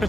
Or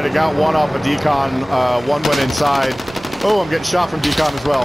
right, I got one off of decon. Uh, one went inside. Oh, I'm getting shot from decon as well.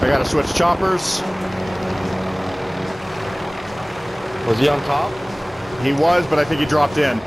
I gotta switch choppers. Was he on top? He was, but I think he dropped in.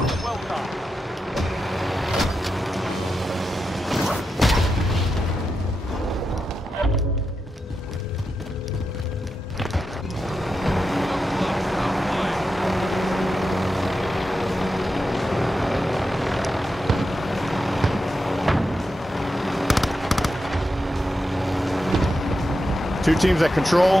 Two teams at control.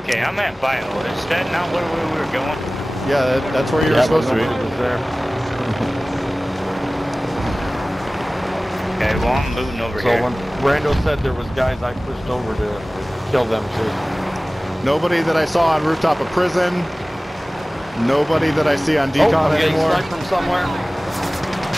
Okay, I'm at Bio. Is that not where we were going? Yeah, that, that's where you were Yeah, but supposed to be. there. Okay, well I'm looting over So here. when Rando said there was guys, I pushed over to kill them too. Nobody that I saw on rooftop of prison. Nobody that I see on Oh, decon I'm getting anymore. sniped from somewhere.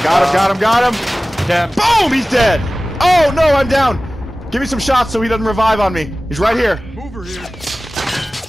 Got him, got him, got him. Damn. Boom! He's dead. Oh no, I'm down. Give me some shots so he doesn't revive on me. He's right here.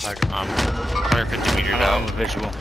Like, um, I'm 150 meters I'm a visual.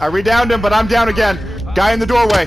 I redowned him, but I'm down again. Guy in the doorway.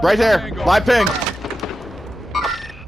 Right here. Live ping. Buster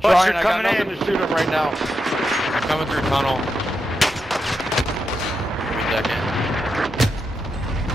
Brian, I got coming nothing in. to shoot him right now. I'm coming through tunnel. Give me a second.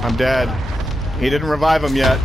I'm dead. He didn't revive him yet.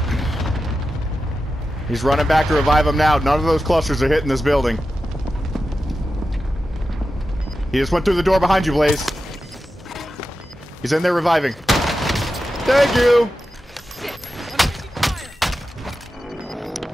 He's running back to revive him now. None of those clusters are hitting this building. He just went through the door behind you, Blaze. He's in there reviving. Thank you.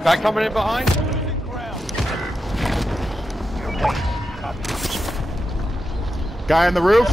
Guy coming in behind. Guy on the roof.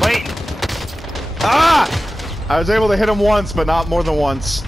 Wait, Ah! I was able to hit him once, but not more than once.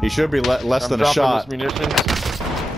He should be le less I'm than a shot. this munitions.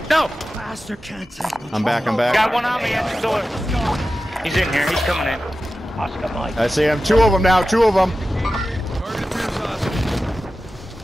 No! I'm back, I'm back. Got one on me at the door. He's in here. He's coming in. I see him. Two of them now, two of them.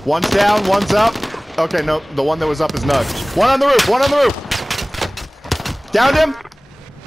One's down, one's up. Okay, no, the one that was up is Nug. One on the roof, one on the roof. Downed him.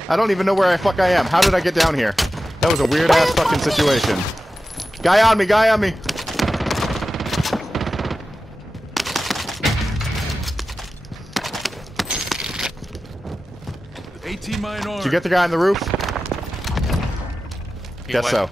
I don't even know where I fuck I am. How did I get down here? That was a weird ass fucking situation. Guy on me, guy on me. Did you get the guy on the roof? He Guess went- so.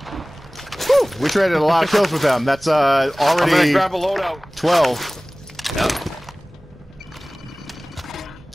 Whew, we traded a lot of kills with them. That's uh, I'm gonna already grab a loadout, 12. Yep.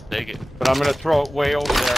Take it. but I'm gonna throw it way over there.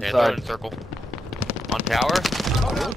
Yeah, throw it in Inside. circle. On tower?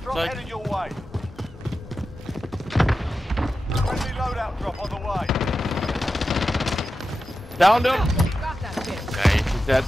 Drop headed your way. Friendly loadout drop on the way. Downed him. Okay. He's dead.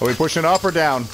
Are we pushing up or down?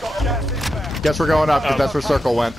Got. Guess we're going up because that's where circle went.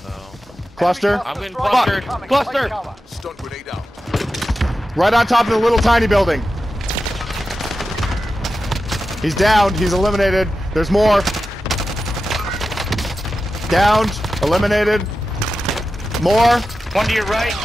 Cluster, I'm getting Fuck. clustered. Cluster. take grenade out. right on top of the little tiny building. He's down. He's eliminated. There's more. Downed. Eliminated. More. One to your right.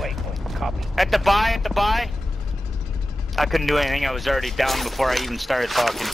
Wait, wait, copy. At the buy, at the buy. I couldn't do anything. I was already down before I even started talking.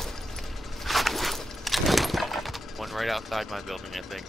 One right outside my building, I think.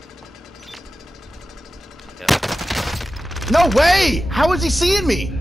Yeah. No way! How is he seeing me?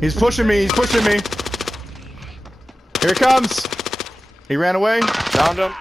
He's pushing me. He's pushing me. Here he comes. He ran away. Found him.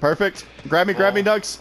Perfect. Grab me, grab me, oh. Nugs.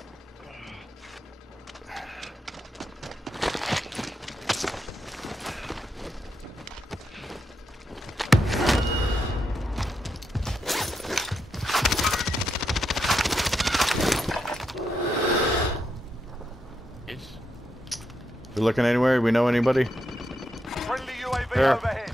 We looking anywhere? We know anybody? Friendly UAV Here. overhead.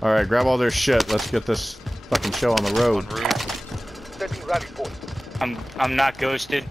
All right, grab all their shit. Let's get this fucking show on the road. roof. Setting rally point. I'm I'm not ghosted.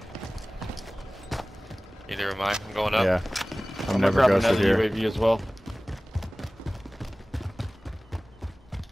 Neither am I. I'm going up. Yeah, I'm, I'm never grabbing ghosted another here. UAV as well.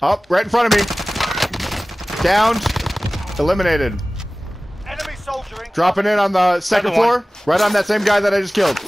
Up, right in front of me. Downed, eliminated. Enemy soldiering. Dropping in on the second Another floor, right on that same guy that I just killed.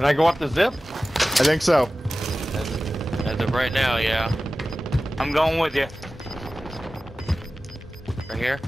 Can I go up the zip? I think so. As of right now, yeah. I'm going with you. Right here.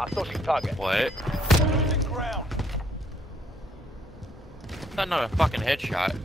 i Associate target. What? Losing ground. That's not a fucking headshot.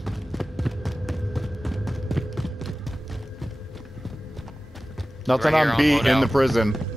Nothing Right here on on beat in the prison.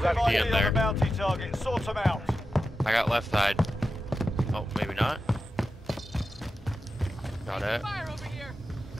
Be ID in there. the bounty target. Sort them out. I got left side. Oh, maybe not. Got it.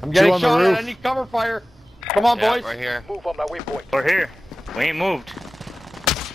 I'm getting on the shot at. roof. I need cover fire. Come on, Yeah, boys. right here. Move on my waypoint. We're here. We ain't moved.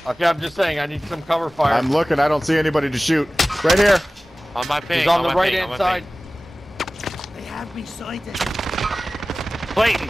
Okay, I'm just saying I need some cover fire. I'm looking. I don't see anybody to shoot. Right here. On my ping. He's on the right ping, hand on my side. ping. Clayton.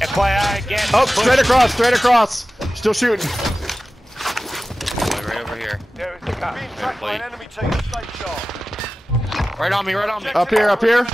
FYI again. Oh, push. straight across, straight across. Still shooting. Wait, right over here. There is the cat. Being tracked by an enemy team. Stay sharp. Right on me, right on me. Up here, up here.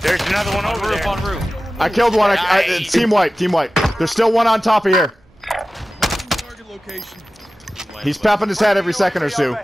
There's another one On over roof, there. on roof. I killed one. I, I, team white, team white. There's still one on top of here. He's popping his head every second or two.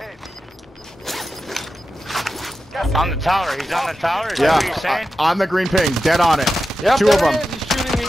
Overhead. On the tower. He's on the tower. Is Yeah, that what you're saying? uh, on the green ping, dead on it. Yep, Two of them. is. He's shooting me.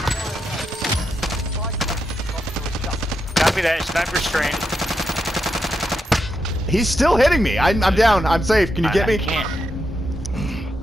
Copy that. Sniper strain. He's still hitting me. I'm, I'm down. I'm safe. Can you get I, I me? can't.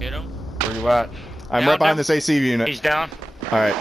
Hit him. Where you at? I'm Down, right behind down. this AC unit. He's down. All right.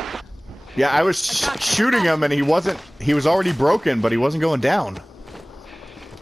Yeah, I was sh shooting him and he wasn't. He was already broken, but he wasn't going down.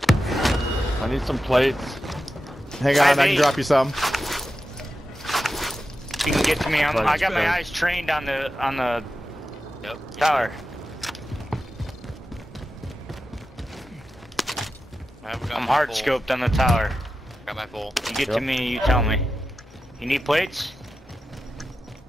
I need some plates. Hang on, I Five can eight. drop you some. You can get to me. I'm, I got my eyes trained on the on the Yep. tower. I haven't got I'm hard full. scoped on the tower. Got my full. You get to Yep. me, you tell me. You need plates?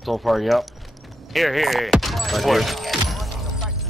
So far, yep. Here, here, here. Right here.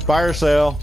Fire sale.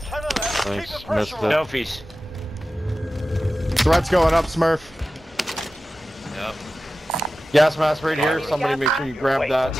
Ten. Thanks, Keep the pressure missed on. it. Selfies. Threats going up, Smurf. Yep. Gas mask right here. Somebody make sure you grab that.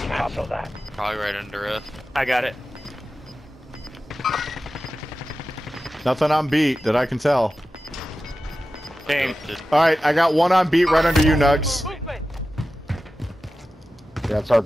Probably right under us. I got it. Nothing on beat that I can tell. Same. All right, I got one on beat right under you, Nugs. Yeah, it's our.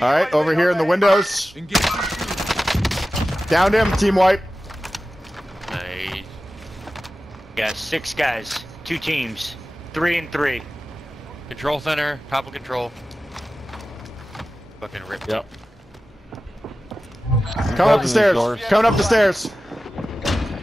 All right, over here in the windows. Downed him, team wipe. Nice. Got six guys, two teams, three and three. Control center. Top of control. Fucking ripped. Yep. Coming up the stairs. doors. Coming up the stairs.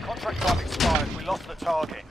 Contract time expired. We lost the target.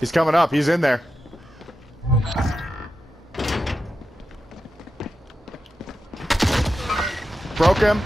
He's coming up. He's in there. Broke him.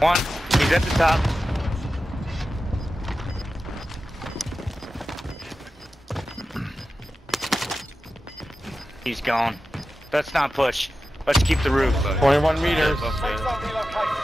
One, he's at the top. He's gone. Let's not push. Let's keep the roof. 21 meters. Up Safe there. zone relocated.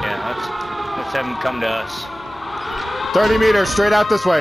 Yeah, let's let's have him come to us. 30 meters straight out this way.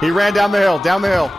He ran down the hill. Down the hill.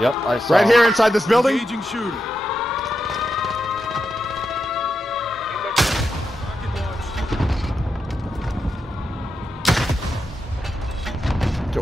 Yep, I saw. Right here inside this building. Engaging shooter.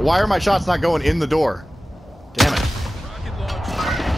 Why are my shots not going in the door? Damn it.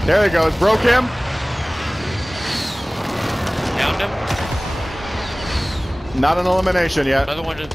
There he goes. Broke him. Downed him. Not an elimination yet. Another one just.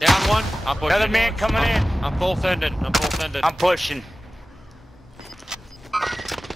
Down one. I'm pushing. Another man coming in. I'm full sending. I'm full sending. I'm pushing.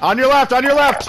On your left. On your left.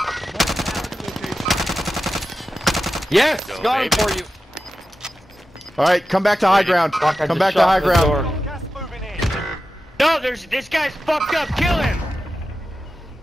Yes, Go, got it baby. for you. All right, come back to high ground. Fuck, Come back to high ground. door. Gas moving in. No, there's this guy's fucked up. Kill him.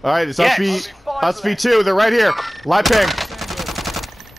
All right, it's Yes. us V, us V2. They're right here. Live ping.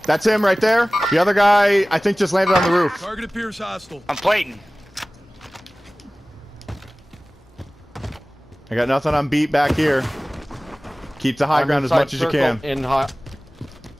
That's him right there. The other guy, I think, just landed on the roof. Target appears hostile. I'm plating. I got nothing on beat back here. Keep the high I'm ground as much as you can. In high.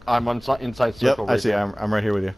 I'm on si- inside Yep, circle. I see. now. I'm, I'm right here with you.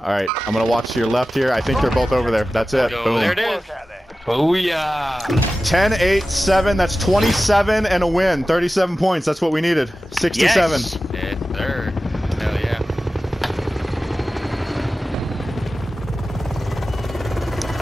All right, I'm gonna watch to your left here. I think they're both over there. That's it. Go, Boom. there it is. Work out there. Booyah! 10, 8, 7. That's 27 and a win. 37 points. That's what we needed. 67. Yes. Yes, sir. Hell yeah.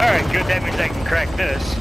All right, good. That means I can crack this.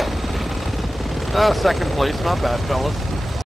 Uh, second place, not bad, fellas.